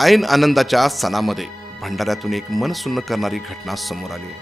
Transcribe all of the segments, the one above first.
ऐन आनंदाच्या सणामध्ये भंडाऱ्यातून एक मनसुन्न करणारी घटना समोर आली.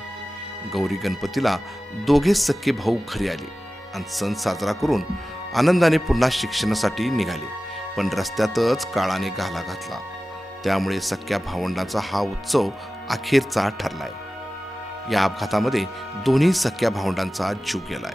गौरी गणपतीला दोघे सख्खे भाऊ घरी आले आणि सण साजरा करून आनंदाने पुन्हा शिक्षणासाठी निघाले पण रस्त्यातच काळाने घाला घातला. त्यामुळे सख्या भावंडांचा हा उत्सव अखेरचा ठरलाय. या अपघातामध्ये दोन्ही सख्या भावंडांचा जीव गेलाय.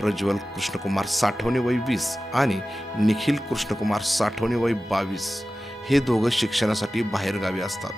प्रज्वल कृष्णकुमार साठवणे वय वीस आणि निखिल कृष्णकुमार साठवणे वय बावीस. हे दोघं शिक्षणासाठी बाहेरगावी असतात.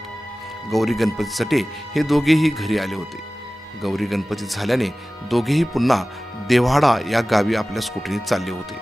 गौरी गणपतीसाठी हे दोघेही घरी आले होते. गौरी गणपती झाल्याने दोघेही पुन्हा देव्हाडा या गावी आपल्या स्कूटीने चालले होते.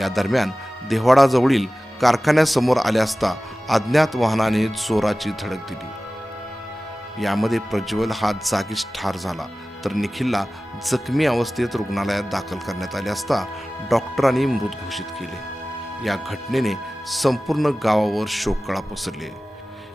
या दरम्यान देव्हाडाजवळील कारखान्यासमोर आले असता अज्ञात वाहनाने जोराची धडक दिली. यामध्ये प्रज्वल हा जागीच ठार झाला तर निखिलला जखमी अवस्थेत रुग्णालयात दाखल करण्यात आले असता डॉक्टरांनी मृत घोषित केले. या घटनेने संपूर्ण गावावर शोककळा पसरली.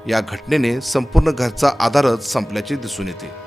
या घटनेने संपूर्ण घरचा आधारच संपल्याचे दिसून येते.